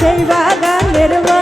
सेवा निर्वा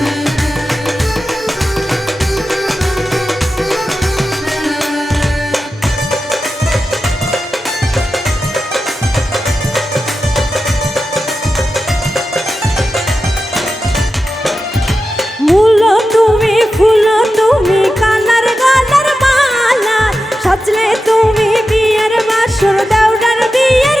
ফুল তুমি কানার গানার মালা। সাজলে তুমি বিয়ের বাসর দাউরার বিয়ের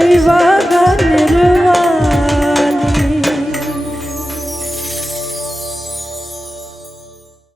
Eyvah ben